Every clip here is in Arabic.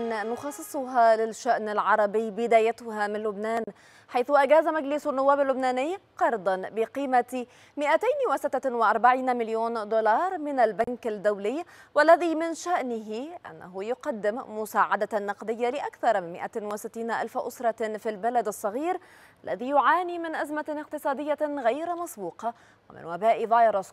نخصصها للشأن العربي بدايتها من لبنان حيث أجاز مجلس النواب اللبناني قرضا بقيمة 246 مليون دولار من البنك الدولي والذي من شأنه أنه يقدم مساعدة نقدية لأكثر من 160 ألف أسرة في البلد الصغير الذي يعاني من أزمة اقتصادية غير مسبوقة ومن وباء فيروس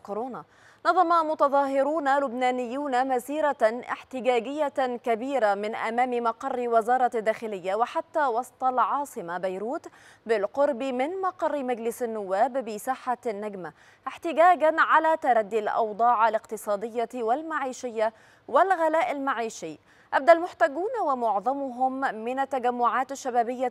كورونا. نظم متظاهرون لبنانيون مسيرة احتجاجية كبيرة من أمام مقر وزارة الداخلية وحتى وسط العاصمة بيروت بالقرب من مقر مجلس النواب بساحة النجمة احتجاجا على تردي الأوضاع الاقتصادية والمعيشية والغلاء المعيشي. أبدى المحتجون ومعظمهم من التجمعات الشبابية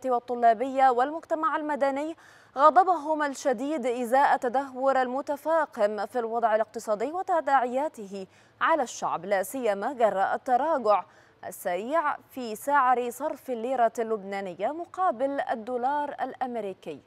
والطلابية والمجتمع المدني غضبهم الشديد إزاء تدهور المتفاقم في الوضع الاقتصادي وتداعياته على الشعب لا سيما جراء التراجع السريع في سعر صرف الليرة اللبنانية مقابل الدولار الأمريكي.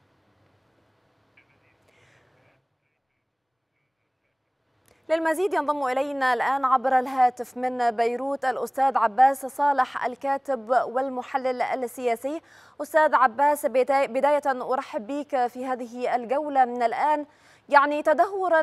للمزيد ينضم إلينا الآن عبر الهاتف من بيروت الأستاذ عباس صالح الكاتب والمحلل السياسي. أستاذ عباس بداية أرحب بك في هذه الجولة من الآن. يعني تدهورا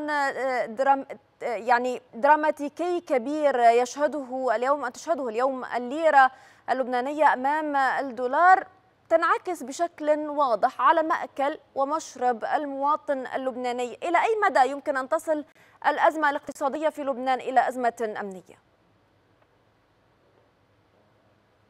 درام يعني دراماتيكي كبير يشهده اليوم تشهده اليوم الليرة اللبنانية أمام الدولار. تنعكس بشكل واضح على مأكل ومشرب المواطن اللبناني إلى أي مدى يمكن أن تصل الأزمة الاقتصادية في لبنان إلى أزمة أمنية؟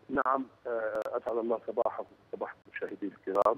نعم أسعد الله صباحكم وصباح المشاهدين الكرام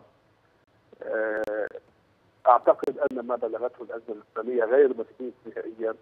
أعتقد أن ما بلغته الأزمة الإسلامية غير مسبوق نهائيا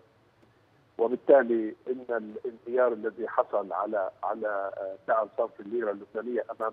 وبالتالي إن الانهيار الذي حصل على على سعر صرف الليرة اللبنانية أمام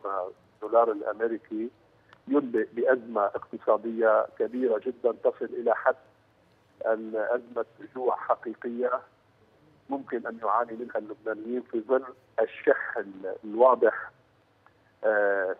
الدولار الأمريكي ينبئ بأزمة اقتصادية كبيرة جدا تصل إلى حد أن أزمة جوع حقيقية ممكن أن يعاني منها اللبنانيين في ظل الشح الواضح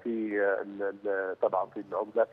في طبعا في العملات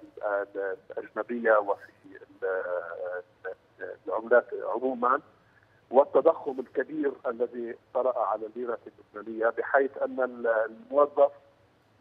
الأجنبية وفي العملات عموما والتضخم الكبير الذي طرأ على الليرة اللبنانية بحيث أن الموظف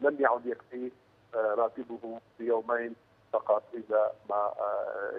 لم يعد يكفيه راتبه بيومين فقط إذا ما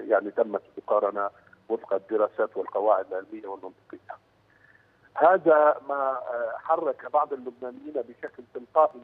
يعني تمت المقارنة وفق الدراسات والقواعد العلمية والمنطقية. هذا ما حرك بعض اللبنانيين بشكل تلقائي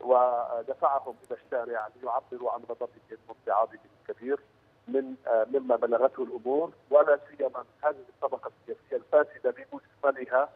ودفعهم إلى الشارع ليعبروا عن غضبهم وابتعادهم الكبير من مما بلغته الأمور ولا سيما هذه الطبقة السياسية الفاسدة بمجملها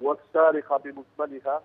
والسارقة بمجملها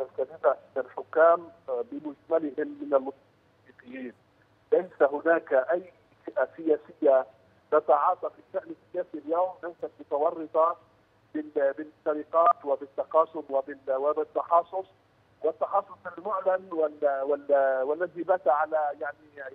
الكبيره الحكام بمجملهم من المتفقين ليس هناك أي فئة سياسية تتعاطى في الشأن السياسي اليوم ليست متورطة بالسرقات وبالتقاسم وبالتحاصص والتحصص المعلن والذي بات على يعني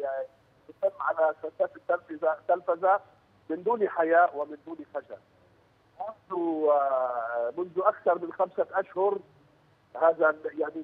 يتم على شاشات التلفزة التلفزة من دون حياء ومن دون خجل. منذ منذ أكثر من خمسة أشهر هذا يعني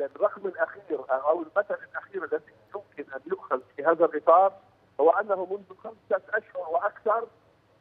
الرقم الأخير أو المثل الأخير الذي يمكن أن يؤخذ في هذا الإطار هو أنه منذ خمسة أشهر وأكثر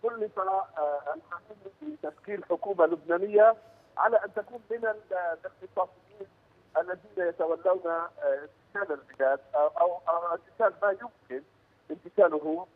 كلف القانون بتشكيل حكومة لبنانية على أن تكون من الاختصاصيين الذين يتولون امتثال البلاد أو امتثال ما يمكن امتثاله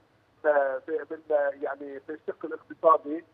يعني في الشق الاقتصادي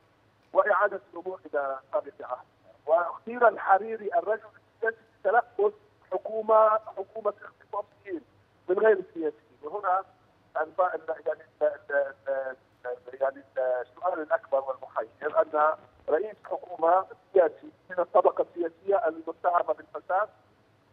وإعادة الأمور إلى سابق عهد. واختير الحريري الرجل السياسي تلقص حكومه حكومة اختصاصيين من غير السياسيين وهنا يعني يعني السؤال الأكبر والمحير أن رئيس حكومة سياسي من الطبقة السياسية المتهمة بالفساد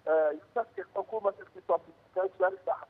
يشكل حكومة اختصاصيه كيف ذلك احد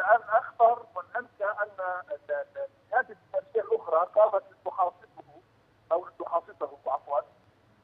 الآن اخطر والانكى أن هذه السياسية الأخرى قامت أو لتحاصصه عفوا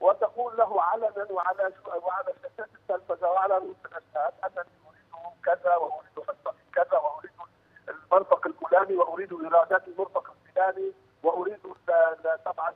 وتقول له علنا وعلى وعلى شاشات التلفزه وعلى رؤوس الاشهاد أنني أريد كذا وأريد حصه كذا وأريد المرفق الفلاني وأريد ايرادات المرفق الفلاني وأريد طبعا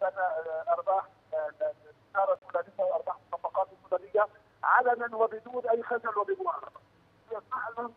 سنة أرباح التجاره الفلانية وأرباح الصفقات الفلانية علنا وبدون أي خجل وبمعارضه. فعلا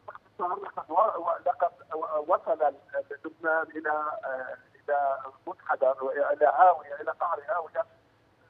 لقد وصل لبنان إلى إلى منحدر وإلى هاوية إلى قعر هاوية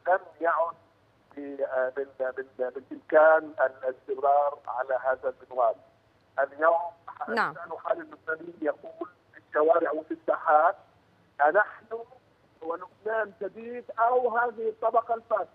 لم يعد بالإمكان الاستمرار على هذا المنوال. اليوم نعم. حال اللبنانيين يقول في الشوارع وفي الساحات أنحن ولبنان جديد أو هذه الطبقة الفاسدة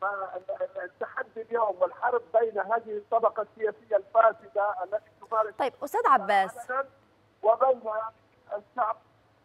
فالتحدي اليوم والحرب بين هذه الطبقة السياسية الفاسدة التي تمارس طيب أستاذ عباس وبين الشعب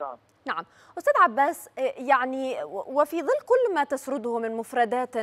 نعم. نعم. أستاذ عباس يعني وفي ظل كل ما تسرده من مفردات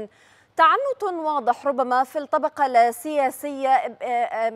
تعنت واضح ربما في الطبقة السياسية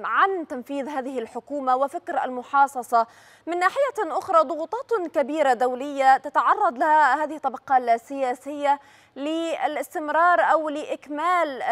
عن تنفيذ هذه الحكومة وفكر المحاصصة. من ناحية أخرى ضغوطات كبيرة دولية تتعرض لها هذه الطبقة السياسية للاستمرار أو لإكمال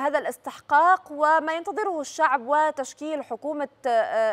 هذا الاستحقاق وما ينتظره الشعب وتشكيل حكومة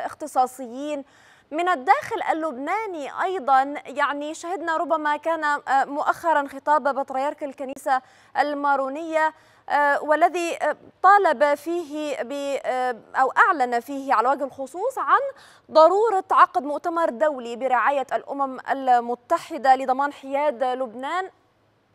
اختصاصيين. من الداخل اللبناني أيضا يعني شهدنا ربما كان مؤخرا خطاب بطريرك الكنيسة المارونية والذي طالب فيه ب أو أعلن فيه على وجه الخصوص عن ضرورة عقد مؤتمر دولي برعاية الأمم المتحدة لضمان حياد لبنان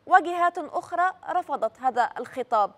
وجهات أخرى رفضت هذا الخطاب.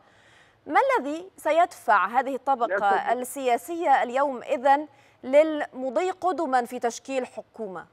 ما الذي سيدفع هذه الطبقة السياسية اليوم إذن للمضي قدما في تشكيل حكومة.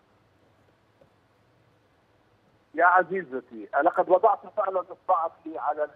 يا عزيزتي لقد وضعت فعلا اصبعتي على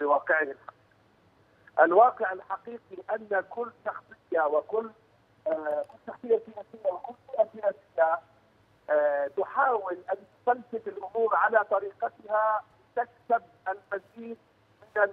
بواقعه الحقيقي الواقع الحقيقي أن كل شخصية وكل آه شخصية سياسية وكل فئه سياسية آه تحاول أن تفلسف الأمور على طريقتها تكسب المزيد من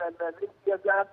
الامتيازات.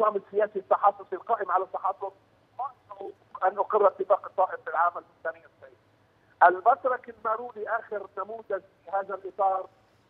النظام السياسي التحصصي القائم على التحصص منذ أن أقر اتفاق الطائف في العام 1990 البطرك الماروني آخر نموذج في هذا الإطار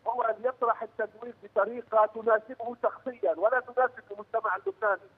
هو أن يطرح التدوير بطريقة تناسبه شخصيا ولا تناسب المجتمع اللبناني.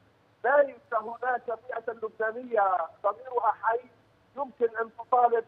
ليس هناك فئه لبنانية ضميرها حي يمكن أن تطالب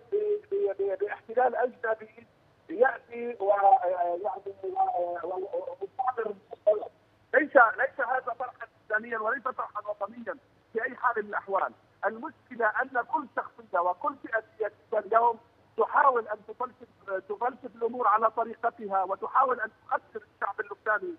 ان كل شخصية وكل فئة سياسيه اليوم تحاول أن تفلسف تفلسف الأمور على طريقتها وتحاول أن تؤثر الشعب اللبناني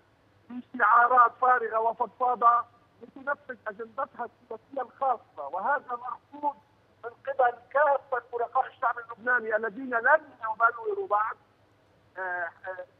بشعارات فارغة وفضفاضة لتنفذ أجندتها السياسية الخاصة. وهذا مرفوض من قبل كافة فرقاء الشعب اللبناني الذين لم يبرروا بعد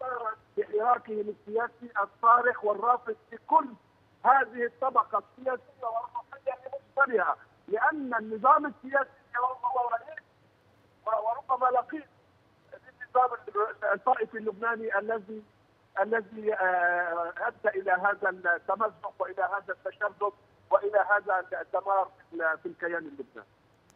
صارت بحراكهم السياسي الصارخ والرافض لكل هذه الطبقة السياسية والروحية بمجملها لأن النظام السياسي هو رئيس وربما لقيط للنظام الطائفي اللبناني الذي الذي أدى إلى هذا التمزق وإلى هذا التشرذم وإلى هذا الدمار في الكيان اللبناني.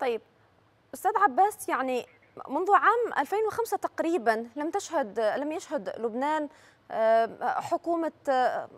طيب أستاذ عباس يعني منذ عام 2005 تقريبا لم تشهد لم يشهد لبنان حكومة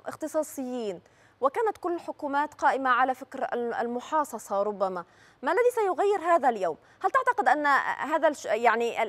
اختصاصيين وكانت كل الحكومات قائمة على فكر المحاصصة ربما. ما الذي سيغير هذا اليوم؟ هل تعتقد أن هذا يعني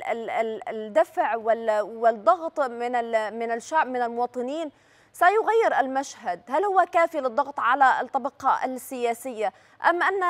الدفع والضغط من من الشعب من المواطنين سيغير المشهد؟ هل هو كافي للضغط على الطبقة السياسية؟ أم أن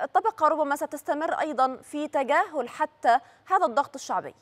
الطبقة ربما ستستمر أيضا في تجاهل حتى هذا الضغط الشعبي؟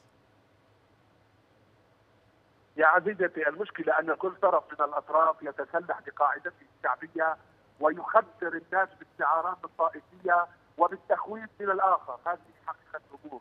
يا عزيزتي المشكلة أن كل طرف من الأطراف يتسلح بقاعدته الشعبية ويخدر الناس بالشعارات الطائفية وبالتخويف من الآخر. هذه حقيقة الأمور.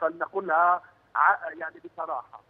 فلنقولها يعني بصراحة.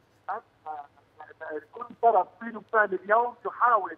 كل طرف في لبنان اليوم يحاول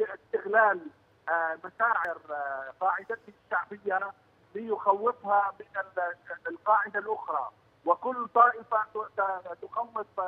استغلال مشاعر قاعدته الشعبية ليخوفها من القاعدة الأخرى. وكل طائفة تخوف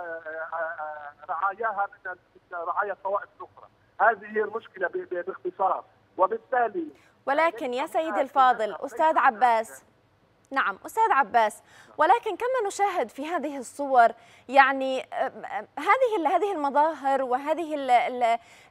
رعاياها من رعايا الطوائف الاخرى هذه هي المشكلة باختصار. وبالتالي ولكن يا سيدي الفاضل أستاذ عباس نعم أستاذ عباس ولكن كما نشاهد في هذه الصور يعني هذه هذه المظاهر وهذه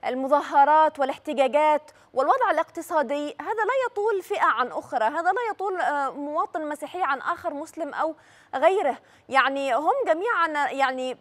المظاهرات والاحتجاجات والوضع الاقتصادي هذا لا يطول فئة عن أخرى، هذا لا يطول مواطن مسيحي عن آخر مسلم أو غيره. يعني هم جميعا يعني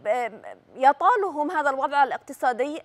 يطالهم هذا الوضع الاقتصادي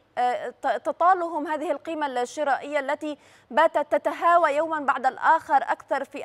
تطالهم هذه القيمة الشرائية التي باتت تتهاوى يوما بعد الآخر أكثر في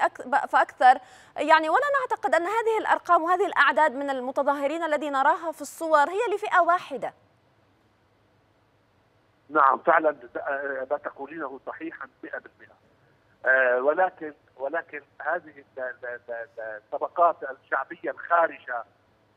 فأكثر. يعني ولا نعتقد أن هذه الأرقام وهذه الأعداد من المتظاهرين الذي نراها في الصور هي لفئة واحدة. نعم فعلا ما تقولينه صحيحا 100% ولكن ولكن هذه الطبقات الشعبية الخارجة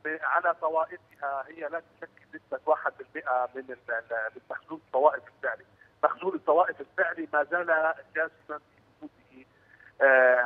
على طوائفها هي لا تشكل نسبة 1% من من مخزون الطوائف الفعلي، مخزون الطوائف الفعلي ما زال جاسما في وجوده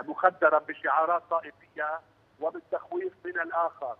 مخدرا بشعارات طائفية وبالتخويف من الآخر،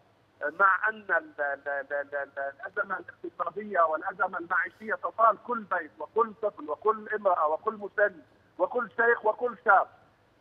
مع أن الأزمة الاقتصادية والأزمة المعيشية تطال كل بيت وكل طفل وكل امرأة وكل مسن وكل شيخ وكل شاب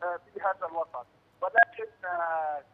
في هذا الوطن. ولكن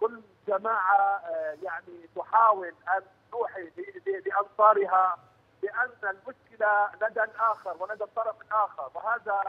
كل جماعة يعني تحاول أن توحي لانصارها بأن المشكلة لدى الآخر ولدى الطرف الآخر. وهذا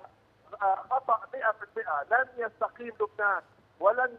خطأ 100% لن يستقيم لبنان ولن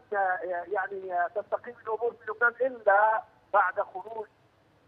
يعني تستقيم الأمور في لبنان إلا بعد خروج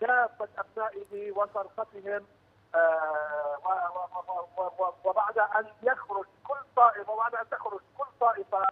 كافه ابنائه وسرقتهم وبعد أن يخرج كل طائفة وبعد أن تخرج كل طائفة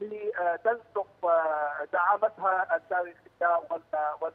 لتنسف دعامتها التاريخية وال وال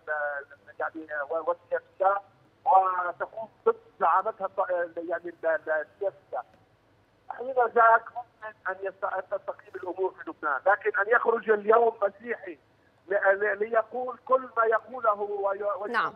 يعني والسياسية وتكون ضد دعامتها يعني السياسية. حين ذاك ممكن أن تستقيم الأمور في لبنان، لكن أن يخرج اليوم مسيحي ليقول كل ما يقوله ويقوله نعم.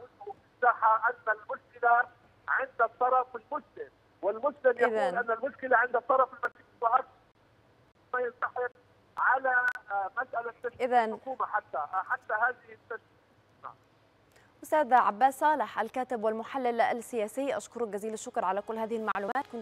مساحه أن المشكلة عند الطرف المسلم والمسلم يقول. أن المشكلة عند الطرف المسيحي وهذا ما يستحق على مسألة تشكيل إذن. الحكومة حتى حتى هذه التشكيل. أستاذ عباس صالح الكاتب والمحلل السياسي أشكرك جزيل الشكر على كل هذه المعلومات. كنت